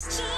Just